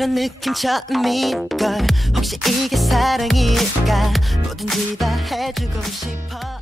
이런 느낌 처음일걸. 혹시 이게 사랑일까? 뭐든지 다 해주고 싶어.